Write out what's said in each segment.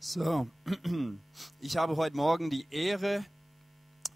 So, ich habe heute Morgen die Ehre,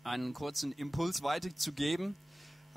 einen kurzen Impuls weiterzugeben.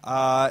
Äh,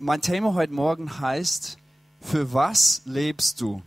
mein Thema heute Morgen heißt, für was lebst du?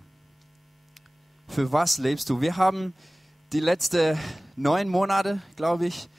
Für was lebst du? Wir haben die letzten neun Monate, glaube ich,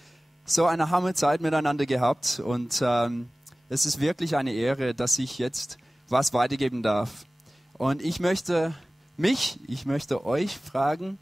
so eine Hammerzeit miteinander gehabt und ähm, es ist wirklich eine Ehre, dass ich jetzt was weitergeben darf. Und ich möchte mich, ich möchte euch fragen,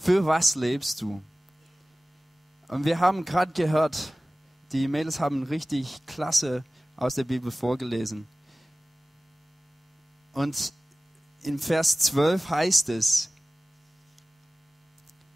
für was lebst du? Und wir haben gerade gehört, die Mädels haben richtig klasse aus der Bibel vorgelesen. Und in Vers 12 heißt es,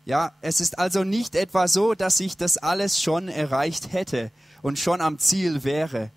ja, es ist also nicht etwa so, dass ich das alles schon erreicht hätte und schon am Ziel wäre,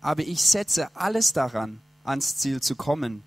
aber ich setze alles daran, ans Ziel zu kommen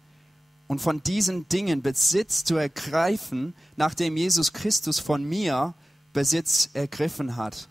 und von diesen Dingen Besitz zu ergreifen, nachdem Jesus Christus von mir Besitz ergriffen hat.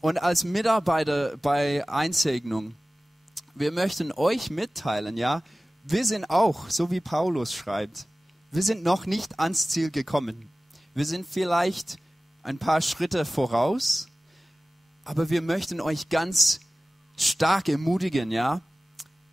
Und als Mitarbeiter bei Einsegnung, wir möchten euch mitteilen, ja, wir sind auch, so wie Paulus schreibt, wir sind noch nicht ans Ziel gekommen. Wir sind vielleicht ein paar Schritte voraus, aber wir möchten euch ganz stark ermutigen, ja,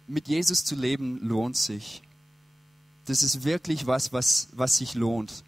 mit Jesus zu leben lohnt sich das ist wirklich was, was, was sich lohnt.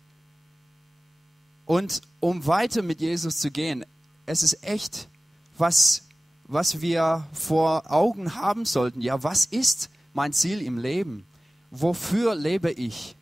Und um weiter mit Jesus zu gehen, es ist echt was, was wir vor Augen haben sollten. Ja, was ist mein Ziel im Leben? Wofür lebe ich?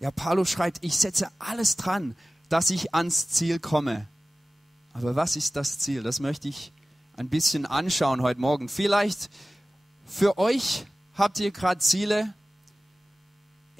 Ja, Paulus schreibt, ich setze alles dran, dass ich ans Ziel komme. Aber was ist das Ziel? Das möchte ich ein bisschen anschauen heute Morgen. Vielleicht für euch habt ihr gerade Ziele,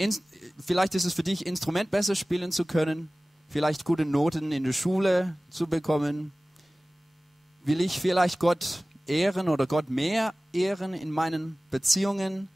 in, vielleicht ist es für dich, Instrument besser spielen zu können, vielleicht gute Noten in der Schule zu bekommen. Will ich vielleicht Gott ehren oder Gott mehr ehren in meinen Beziehungen?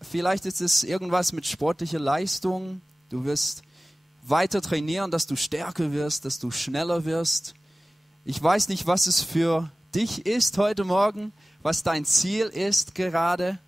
Vielleicht ist es irgendwas mit sportlicher Leistung. Du wirst weiter trainieren, dass du stärker wirst, dass du schneller wirst. Ich weiß nicht, was es für dich ist heute Morgen, was dein Ziel ist gerade.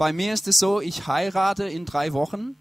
Bei mir ist es so, ich heirate in drei Wochen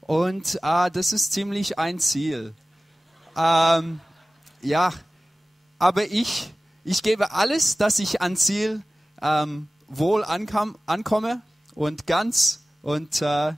und äh, das ist ziemlich ein Ziel. Ähm, ja, aber ich, ich gebe alles, dass ich an Ziel ähm, wohl ankam, ankomme und ganz. Und äh,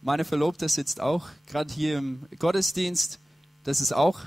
meine Verlobte sitzt auch gerade hier im Gottesdienst. Das ist auch,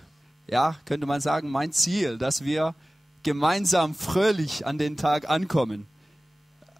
ja, könnte man sagen, mein Ziel, dass wir gemeinsam fröhlich an den Tag ankommen.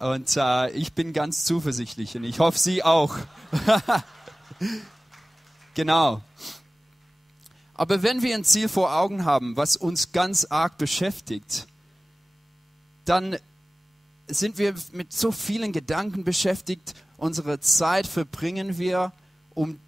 Und äh, ich bin ganz zuversichtlich und ich hoffe, Sie auch. genau. Aber wenn wir ein Ziel vor Augen haben, was uns ganz arg beschäftigt, dann sind wir mit so vielen Gedanken beschäftigt. Unsere Zeit verbringen wir, um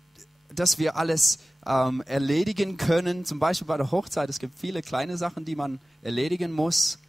dass wir alles ähm, erledigen können. Zum Beispiel bei der Hochzeit. Es gibt viele kleine Sachen, die man erledigen muss.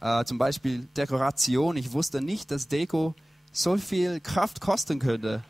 Äh, zum Beispiel Dekoration. Ich wusste nicht, dass Deko so viel Kraft kosten könnte.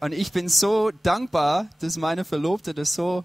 Und ich bin so dankbar, dass meine Verlobte das so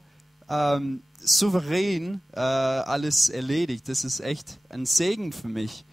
ähm, souverän äh, alles erledigt. Das ist echt ein Segen für mich.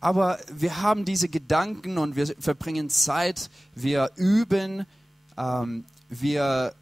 Aber wir haben diese Gedanken und wir verbringen Zeit, wir üben, ähm, wir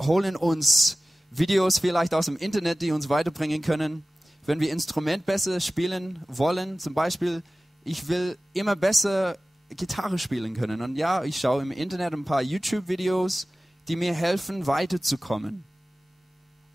holen uns Videos vielleicht aus dem Internet, die uns weiterbringen können wenn wir Instrument besser spielen wollen, zum Beispiel, ich will immer besser Gitarre spielen können. Und ja, ich schaue im Internet ein paar YouTube-Videos, die mir helfen, weiterzukommen.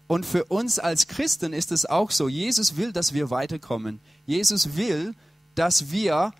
Und für uns als Christen ist es auch so. Jesus will, dass wir weiterkommen. Jesus will, dass wir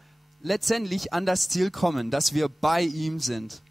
letztendlich an das Ziel kommen, dass wir bei ihm sind.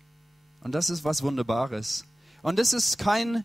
Und das ist was Wunderbares. Und das ist kein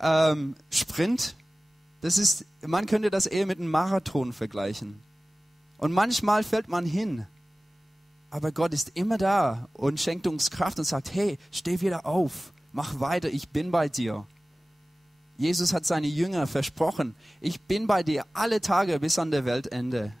ähm, Sprint, das ist, man könnte das eher mit einem Marathon vergleichen. Und manchmal fällt man hin. Aber Gott ist immer da und schenkt uns Kraft und sagt, hey, steh wieder auf, mach weiter, ich bin bei dir. Jesus hat seine Jünger versprochen, ich bin bei dir alle Tage bis an der Weltende.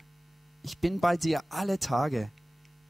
Ich bin bei dir alle Tage.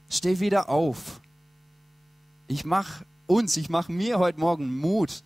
Steh wieder auf. Ich mach uns, ich mach mir heute Morgen Mut,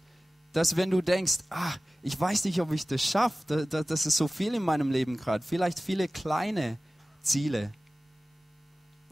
dass wenn du denkst, ah, ich weiß nicht, ob ich das schaffe, das ist so viel in meinem Leben gerade, vielleicht viele kleine Ziele,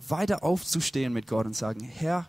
weiter aufzustehen mit Gott und sagen, Herr,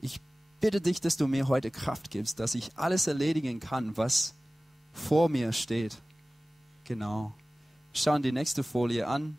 ich bitte dich, dass du mir heute Kraft gibst, dass ich alles erledigen kann, was vor mir steht. Genau. Schauen die nächste Folie an.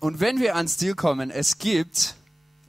Und wenn wir ans Ziel kommen, es gibt,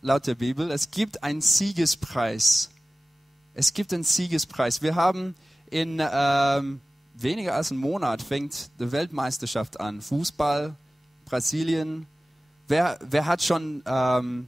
laut der Bibel, es gibt einen Siegespreis. Es gibt einen Siegespreis. Wir haben in ähm, weniger als einem Monat fängt die Weltmeisterschaft an. Fußball, Brasilien. Wer, wer hat schon ähm,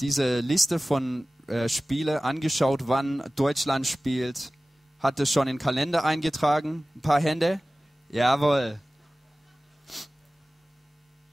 diese Liste von äh, Spiele angeschaut, wann Deutschland spielt? Hat es schon in den Kalender eingetragen? Ein paar Hände? Jawohl.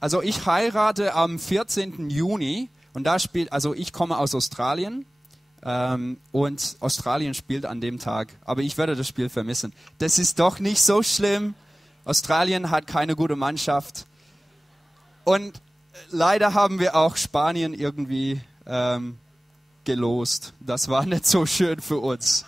Also ich heirate am 14. Juni und da spielt, also ich komme aus Australien ähm, und Australien spielt an dem Tag, aber ich werde das Spiel vermissen. Das ist doch nicht so schlimm. Australien hat keine gute Mannschaft und leider haben wir auch Spanien irgendwie ähm, gelost. Das war nicht so schön für uns.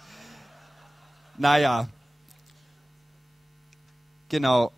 Naja, genau.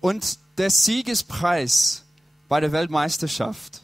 Und der Siegespreis bei der Weltmeisterschaft,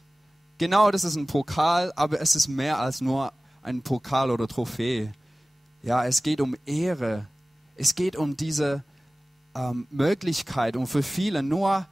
genau das ist ein Pokal, aber es ist mehr als nur ein Pokal oder Trophäe. Ja, es geht um Ehre. Es geht um diese ähm, Möglichkeit und für viele nur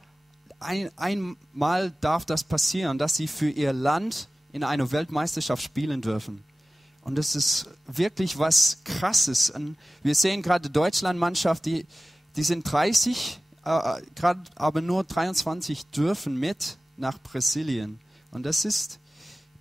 ein, einmal darf das passieren, dass sie für ihr Land in einer Weltmeisterschaft spielen dürfen. Und das ist wirklich was Krasses. Und wir sehen gerade Deutschlandmannschaft, die, die sind 30, äh, gerade aber nur 23 dürfen mit nach Brasilien. Und das ist,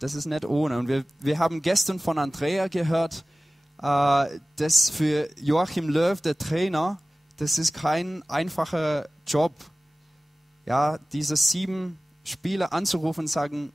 das ist nicht ohne. Und wir, wir haben gestern von Andrea gehört, äh, dass für Joachim Löw, der Trainer, das ist kein einfacher Job. Ja, diese sieben Spieler anzurufen und sagen,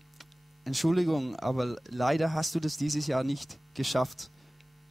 Entschuldigung, aber leider hast du das dieses Jahr nicht geschafft,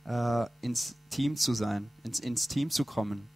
äh, ins Team zu sein, ins, ins Team zu kommen.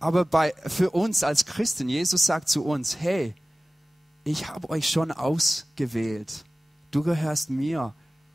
Aber bei, für uns als Christen, Jesus sagt zu uns, hey, ich habe euch schon ausgewählt. Du gehörst mir.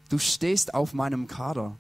Du stehst auf meinem Kader.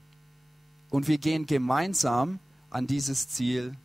Und wir gehen gemeinsam an dieses Ziel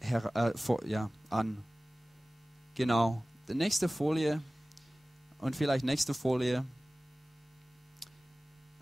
her, äh, vor, ja, an. Genau. Die nächste Folie und vielleicht nächste Folie.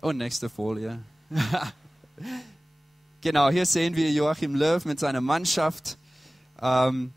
Und nächste Folie. genau, hier sehen wir Joachim Löw mit seiner Mannschaft. Ähm,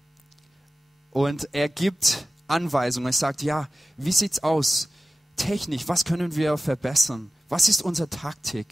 und er gibt Anweisungen. Er sagt, ja, wie sieht's aus? Technisch, was können wir verbessern? Was ist unsere Taktik?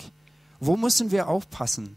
Wo müssen wir aufpassen?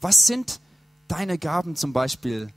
Was sind deine Gaben zum Beispiel?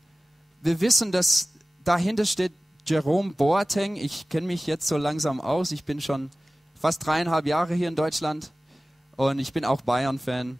Wir wissen, dass dahinter steht Jerome Boateng. Ich kenne mich jetzt so langsam aus. Ich bin schon fast dreieinhalb Jahre hier in Deutschland und ich bin auch Bayern-Fan.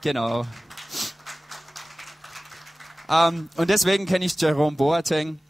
Genau. Ähm, und deswegen kenne ich Jerome Boateng.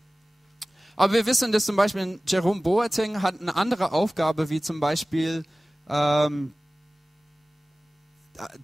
Aber wir wissen, dass zum Beispiel Jerome Boateng hat eine andere Aufgabe, wie zum Beispiel ähm,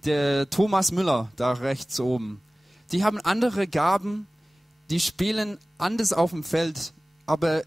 der Thomas Müller da rechts oben. Die haben andere Gaben, die spielen anders auf dem Feld, aber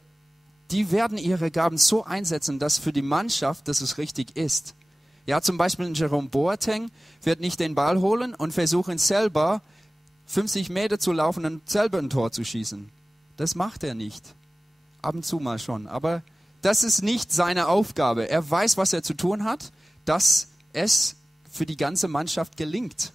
die werden ihre Gaben so einsetzen, dass für die Mannschaft, dass es richtig ist. Ja, zum Beispiel Jerome Boateng wird nicht den Ball holen und versuchen selber 50 Meter zu laufen und selber ein Tor zu schießen. Das macht er nicht. Ab und zu mal schon. Aber das ist nicht seine Aufgabe. Er weiß, was er zu tun hat, dass es für die ganze Mannschaft gelingt,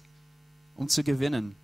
um zu gewinnen.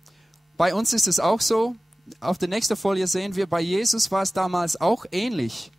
Bei uns ist es auch so. Auf der nächsten Folie sehen wir, bei Jesus war es damals auch ähnlich.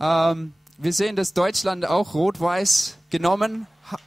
Ähm, wir sehen, dass Deutschland auch rot-weiß genommen ha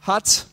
hat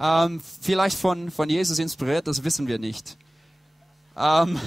ähm, vielleicht von, von Jesus inspiriert, das wissen wir nicht. Ähm,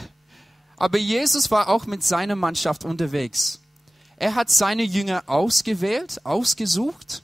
aber Jesus war auch mit seiner Mannschaft unterwegs. Er hat seine Jünger ausgewählt, ausgesucht.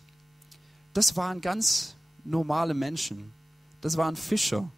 Das waren ganz normale Menschen. Das waren Fischer.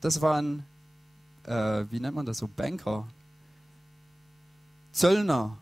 Das waren, äh, wie nennt man das so, Banker. Zöllner.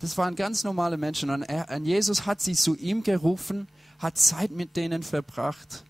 Das waren ganz normale Menschen. Und, er, und Jesus hat sie zu ihm gerufen hat Zeit mit denen verbracht,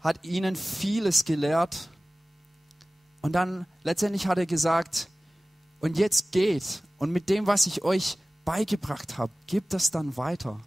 hat ihnen vieles gelehrt. Und dann letztendlich hat er gesagt, und jetzt geht und mit dem, was ich euch beigebracht habe, gebt das dann weiter.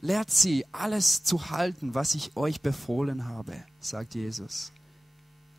Lehrt sie, alles zu halten, was ich euch befohlen habe, sagt Jesus.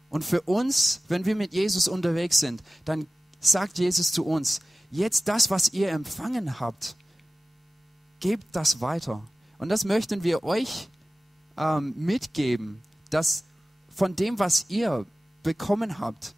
Und für uns, wenn wir mit Jesus unterwegs sind, dann sagt Jesus zu uns, jetzt das, was ihr empfangen habt, gebt das weiter. Und das möchten wir euch ähm, mitgeben, dass von dem, was ihr bekommen habt,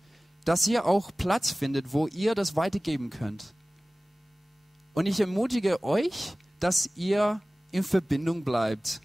dass ihr auch Platz findet, wo ihr das weitergeben könnt. Und ich ermutige euch, dass ihr in Verbindung bleibt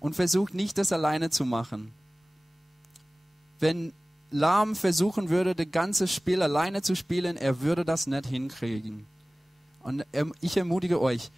und versucht nicht, das alleine zu machen. Wenn Lahm versuchen würde, das ganze Spiel alleine zu spielen, er würde das nicht hinkriegen. Und ich ermutige euch,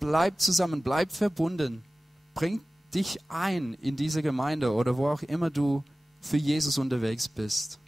bleibt zusammen, bleibt verbunden, bringt dich ein in diese Gemeinde oder wo auch immer du für Jesus unterwegs bist,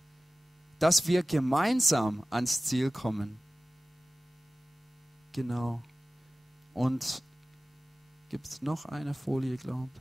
dass wir gemeinsam ans Ziel kommen. Genau. Und gibt es noch eine Folie, glaubt?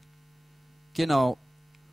Genau.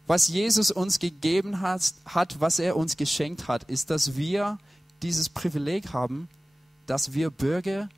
Was Jesus uns gegeben hat, hat, was er uns geschenkt hat, ist, dass wir dieses Privileg haben, dass wir Bürger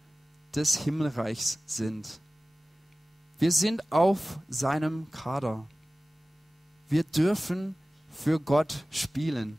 des Himmelreichs sind. Wir sind auf seinem Kader. Wir dürfen für Gott spielen.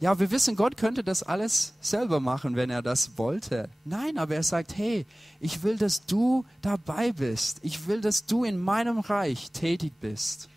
Ja, wir wissen, Gott könnte das alles selber machen, wenn er das wollte. Nein, aber er sagt, hey, ich will, dass du dabei bist. Ich will, dass du in meinem Reich tätig bist.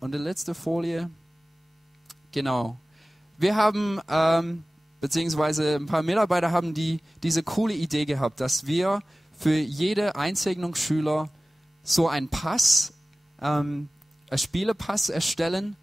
Und die letzte Folie. Genau. Wir haben, ähm, beziehungsweise ein paar Mitarbeiter haben die, diese coole Idee gehabt, dass wir für jede Einsegnungsschüler so einen Pass, ähm, Spielepass erstellen.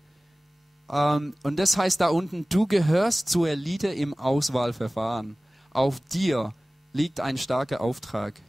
Ähm, und das heißt da unten, du gehörst zur Elite im Auswahlverfahren. Auf dir liegt ein starker Auftrag.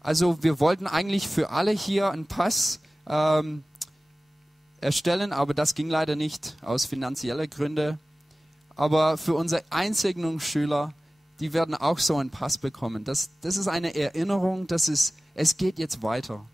Also wir wollten eigentlich für alle hier einen Pass ähm, erstellen, aber das ging leider nicht aus finanzieller Gründe. Aber für unsere Einsegnungsschüler, die werden auch so einen Pass bekommen. Das, das ist eine Erinnerung, dass es, es geht jetzt weiter.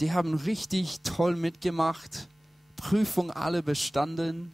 Die haben richtig toll mitgemacht, Prüfung alle bestanden.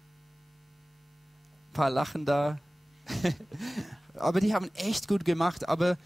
Ein paar lachen da. aber die haben echt gut gemacht, aber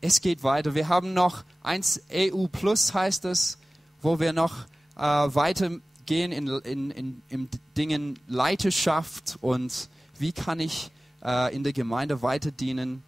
es geht weiter. Wir haben noch eins EU Plus heißt es, wo wir noch äh, weitergehen in, in, in, in Dingen Leiterschaft und wie kann ich äh, in der Gemeinde weiter dienen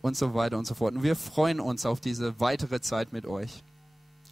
und so weiter und so fort. Und wir freuen uns auf diese weitere Zeit mit euch.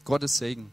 Gottes Segen.